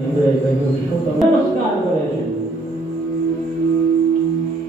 નમસ્કાર કરે છે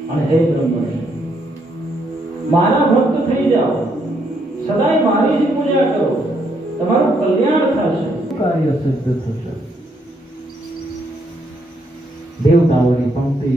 અને હે બ્રહ્મણ મારા ભક્ત થઈ જાઓ સદાય મારી જ પૂજા કરો તમારું કલ્યાણ થશે કાર્ય સિદ્ધ થશે દેવતાઓની પંક્તિ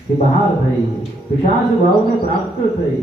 થી બહાર થઈ પિશાચ ભાવને પ્રાપ્ત થઈ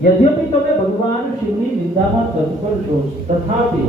યદ્યપિ તમે ભગવાન શિવની નિંદામાં તત્પર છો તથાપિ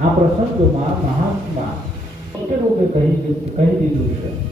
આ પ્રસંગમાં મહાત્મા રૂપે કહી દીધું છે.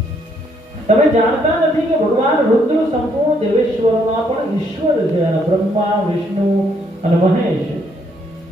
તમે જાણતા નથી કે ભગવાન રુદ્ર સંપૂર્ણ દેવેશ્વરમાં પણ ઈશ્વર છે અને બ્રહ્મા, વિષ્ણુ અને મહેશ.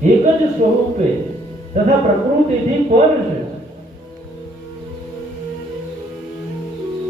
એક જ સ્વરૂપે તથા પ્રકૃતિથી પર છે.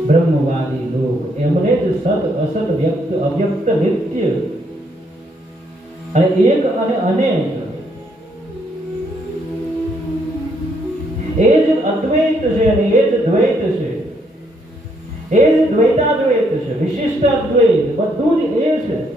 બ્રહ્મવાદી લોક એમને જ સત અસત વ્યક્ત અવ્યક્ત નિત્ય. અને એક અને અનેક અદ્વૈત છે અને એ જ દ્વૈત છે. એ જ દ્વૈતાદ્વૈત છે, વિશિષ્ટ અદ્વૈત, બધું જ એ છે.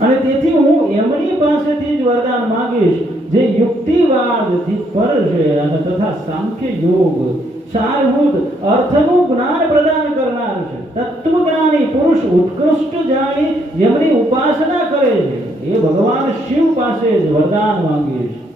અને તેથી હું એમની પાસેથી જ વરદાન માંગીશ, જે યુક્તિવાદથી પર છે અને તથા સાંખ્ય યોગ સારભૂત અર્થનું જ્ઞાન પ્રદાન કરનાર છે. તત્વજ્ઞાની પુરુષ ઉત્કૃષ્ટ જાણી જેમની ઉપાસના કરે છે. એ ભગવાન શિવ પાસે જ વરદાન માંગીશ.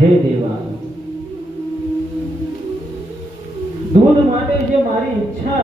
હે દેવા. દૂધ માટે જે મારી ઈચ્છા